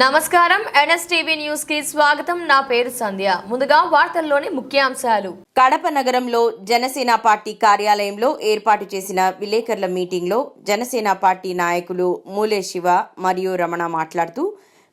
నమస్కారం. ఎన్ఎస్టీవీ న్యూస్కి స్వాగతం. నా పేరు సంధ్య. ముందుగా వార్తల్లోని ముఖ్యాంశాలు. కడప నగరంలో జనసేన పార్టీ కార్యాలయంలో ఏర్పాటు చేసిన విలేకరుల మీటింగ్లో జనసేన పార్టీ నాయకులు మూలే శివ మరియు రమణ మాట్లాడుతూ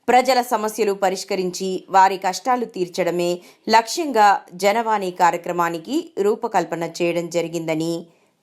ప్రజల సమస్యలు పరిష్కరించి వారి కష్టాలు తీర్చడమే లక్ష్యంగా జనవాణి కార్యక్రమానికి రూపకల్పన చేయడం జరిగిందని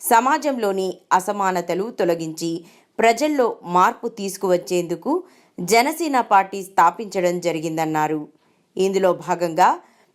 సమాజంలోని అసమానతలు తొలగించి ప్రజల్లో మార్పు తీసుకువచ్చేందుకు జనసేన పార్టీ స్థాపించడం జరిగిందన్నారు. ఇందులో భాగంగా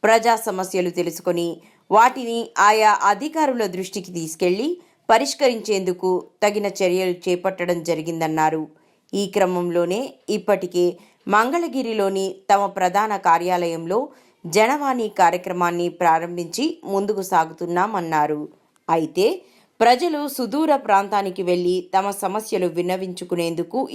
ప్రజా సమస్యలు తెలుసుకొని వాటిని ఆయా అధికారుల దృష్టికి తీసుకెళ్ళి పరిష్కరించేందుకు తగిన చర్యలు చేపట్టడం జరిగిందన్నారు. ఈ క్రమంలోనే ఇప్పటికే మంగళగిరిలోని తమ ప్రధాన కార్యాలయంలో జనవాణి కార్యక్రమాన్ని ప్రారంభించి ముందుకు సాగుతున్నామన్నారు. అయితే ప్రజలు సుదూర ప్రాంతానికి వెళ్ళి తమ సమస్యలు విన్నవించుకునేందుకు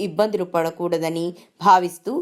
ఇబ్బందులు పడకూడదని భావిస్తూ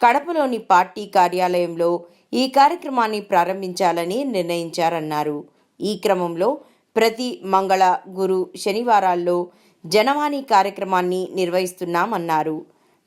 కడపలోని పార్టీ కార్యాలయంలో ఈ కార్యక్రమాన్ని ప్రారంభించాలని నిర్ణయించారన్నారు. ఈ క్రమంలో ప్రతి మంగళ గురు శనివారాల్లో జనవాణి కార్యక్రమాన్ని నిర్వహిస్తున్నామన్నారు.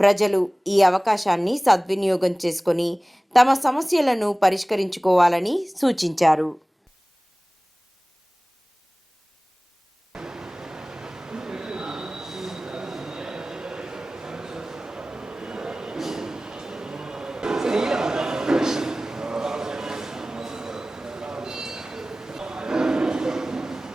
ప్రజలు ఈ అవకాశాన్ని సద్వినియోగం చేసుకొని తమ సమస్యలను పరిష్కరించుకోవాలని సూచించారు.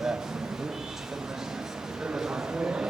Да, да, да.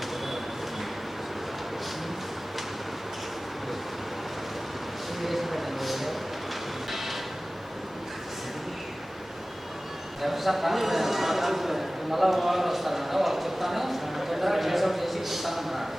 మళ్ళీ వాళ్ళు వస్తారంట వాళ్ళు చెప్తాను. తొందరగా ట్రేస్అవుట్ చేసి చెప్తానన్నాడు.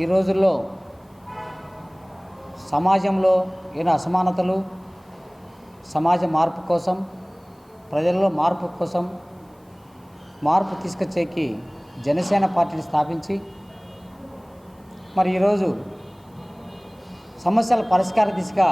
ఈ రోజుల్లో సమాజంలో ఎన్నో అసమానతలు సమాజ మార్పు కోసం ప్రజల్లో మార్పు కోసం మార్పు తీసుకొచ్చేకి జనసేన పార్టీని స్థాపించి మరి ఈరోజు సమస్యల పరిష్కార దిశగా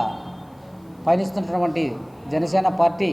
పయనిస్తున్నటువంటి జనసేన పార్టీ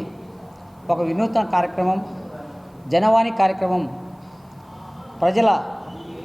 ఒక వినూత్న కార్యక్రమం జనవాణి కార్యక్రమం ప్రజల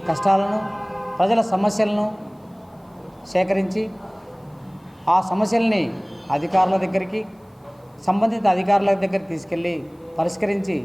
కష్టాలను ప్రజల సమస్యలను సేకరించి ఆ సమస్యల్ని అధికారుల దగ్గరికి సంబంధిత అధికారుల దగ్గరికి తీసుకెళ్ళి పరిష్కరించి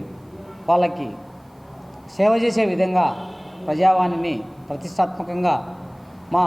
వాళ్ళకి సేవ చేసే విధంగా ప్రజావాణిని ప్రతిష్టాత్మకంగా మా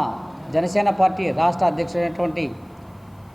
జనసేన పార్టీ రాష్ట్ర అధ్యక్షుడైనటువంటి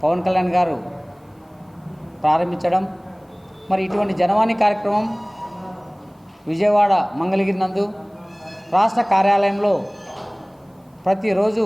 పవన్ కళ్యాణ్ గారు ప్రారంభించడం మరి ఇటువంటి జనవాణి కార్యక్రమం విజయవాడ మంగళగిరి నందు రాష్ట్ర కార్యాలయంలో ప్రతిరోజు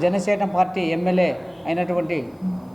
జనసేన పార్టీ ఎమ్మెల్యే అయినటువంటి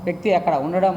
వ్యక్తి అక్కడ ఉండడం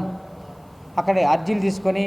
అక్కడ అర్జీలు తీసుకొని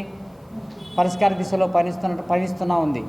పరిష్కార దిశలో పనిస్తున్నట్టు పయనిస్తున్నా ఉంది.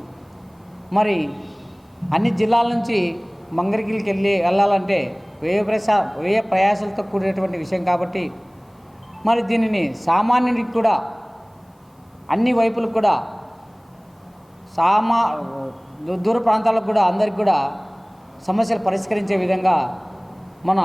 మరి అన్ని జిల్లాల నుంచి మంగళగిరికి వెళ్ళి వెళ్ళాలంటే వ్యయ ప్రసా వ్యయ ప్రయాసాలతో కూడినటువంటి విషయం కాబట్టి మరి దీనిని సామాన్యుడికి కూడా అన్ని వైపులకు కూడా సామా దూర ప్రాంతాలకు కూడా అందరికి కూడా సమస్యలు పరిష్కరించే విధంగా మన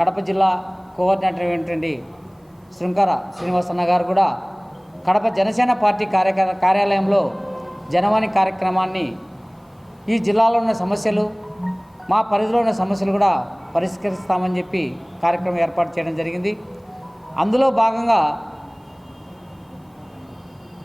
కడప జిల్లా కోఆర్డినేటర్ అయినటువంటి శృంగార శ్రీనివాసన్న గారు కూడా కడప జనసేన పార్టీ కార్యక కార్యాలయంలో జనవాణి కార్యక్రమాన్ని ఈ జిల్లాలో ఉన్న సమస్యలు మా పరిధిలో ఉన్న సమస్యలు కూడా పరిష్కరిస్తామని చెప్పి కార్యక్రమం ఏర్పాటు చేయడం జరిగింది. అందులో భాగంగా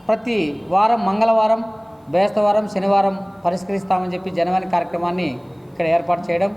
ప్రతి వారం మంగళవారం బేస్తవారం శనివారం పరిష్కరిస్తామని చెప్పి జనవాణి కార్యక్రమాన్ని ఇక్కడ ఏర్పాటు చేయడం.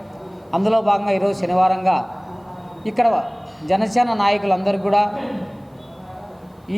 అందులో భాగంగా ఈరోజు శనివారంగా ఇక్కడ జనసేన నాయకులందరూ కూడా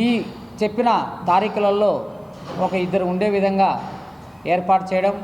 ఈ చెప్పిన తారీఖులలో ఒక ఇద్దరు ఉండే విధంగా ఏర్పాటు చేయడం.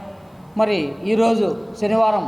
మరి ఈరోజు శనివారం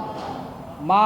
మా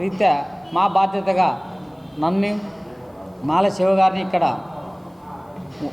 రీత్యా మా బాధ్యతగా నన్ను మాల శివగారిని ఇక్కడ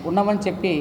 ఉన్నామని చెప్పి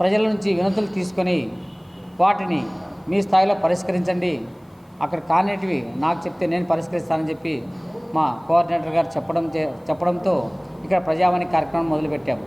ప్రజల నుంచి వినతులు తీసుకొని వాటిని మీ స్థాయిలో పరిష్కరించండి. అక్కడ కానేటివి నాకు చెప్తే నేను పరిష్కరిస్తానని చెప్పి మా కోఆర్డినేటర్ గారు చెప్పడం చే- చెప్పడంతో ఇక్కడ ప్రజావాణి కార్యక్రమం మొదలుపెట్టాము.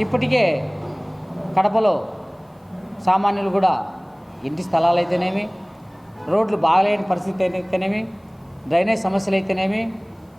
ఇప్పటికే కడపలో సామాన్యులు కూడా ఇంటి స్థలాలు అయితేనేమి రోడ్లు బాగలేని పరిస్థితి అయితేనేమి డ్రైనేజ్ సమస్యలు అయితేనేమి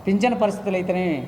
పింఛన్ పరిస్థితులు అయితేనేమి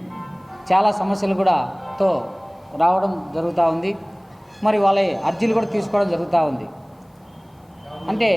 చాలా సమస్యలు కూడా తో రావడం జరుగుతూ ఉంది. మరి వాళ్ళ అర్జీలు కూడా తీసుకోవడం జరుగుతూ ఉంది. అంటే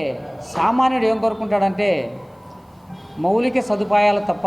సామాన్యుడు ఏం కోరుకుంటాడంటే మౌలిక సదుపాయాలు తప్ప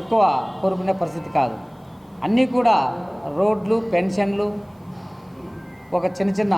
ఎక్కువ కోరుకునే పరిస్థితి కాదు. అన్నీ కూడా రోడ్లు పెన్షన్లు ఒక చిన్న చిన్న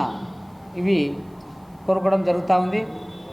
ఇవి కోరుకోవడం జరుగుతూ ఉంది.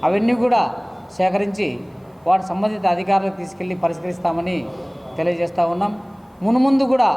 అవన్నీ కూడా సేకరించి వాటి సంబంధిత అధికారులకు తీసుకెళ్ళి పరిష్కరిస్తామని తెలియజేస్తూ ఉన్నాం. మునుముందు కూడా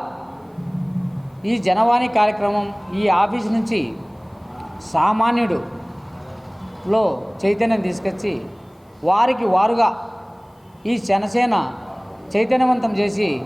ఈ జనవాణి కార్యక్రమం ఈ ఆఫీస్ నుంచి సామాన్యుడు లో చైతన్యం తీసుకొచ్చి వారికి వారుగా ఈ జనసేన చైతన్యవంతం చేసి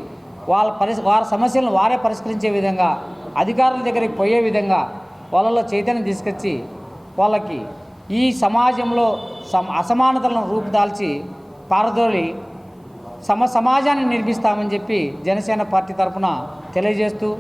వాళ్ళ పరిస్ వారి సమస్యలను వారే పరిష్కరించే విధంగా అధికారుల దగ్గరికి పోయే విధంగా వాళ్ళలో చైతన్యం తీసుకొచ్చి వాళ్ళకి ఈ సమాజంలో సమ అసమానతలను రూపుదాల్చి పారదోలి సమ సమాజాన్ని నిర్మిస్తామని చెప్పి జనసేన పార్టీ తరఫున తెలియజేస్తూ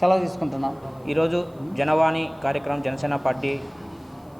సెలవు తీసుకుంటున్నాం. ఈరోజు జనవాణి కార్యక్రమం జనసేన పార్టీ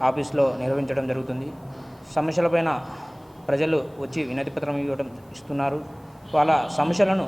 ఆఫీస్లో నిర్వహించడం జరుగుతుంది. సమస్యలపైన ప్రజలు వచ్చి వినతిపత్రం ఇవ్వడం ఇస్తున్నారు. వాళ్ళ సమస్యలను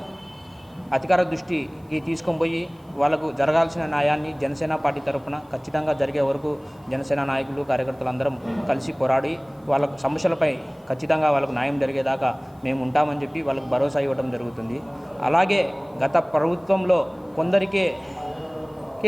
అధికార దృష్టికి తీసుకొని వాళ్ళకు జరగాల్సిన న్యాయాన్ని జనసేన పార్టీ తరఫున ఖచ్చితంగా జరిగే వరకు జనసేన నాయకులు కార్యకర్తలు అందరం కలిసి పోరాడి వాళ్ళ సమస్యలపై ఖచ్చితంగా వాళ్ళకు న్యాయం జరిగేదాకా మేము ఉంటామని చెప్పి వాళ్ళకు భరోసా ఇవ్వడం జరుగుతుంది. అలాగే గత ప్రభుత్వంలో కొందరికే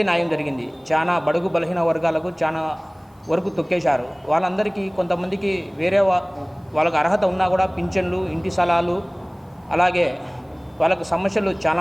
న్యాయం జరిగింది. చాలా బడుగు బలహీన వర్గాలకు చాలా వరకు తొక్కేశారు. వాళ్ళందరికీ కొంతమందికి వేరే వా- వాళ్ళకు అర్హత ఉన్నా కూడా పింఛన్లు ఇంటి స్థలాలు అలాగే వాళ్ళకు సమస్యలు చాలా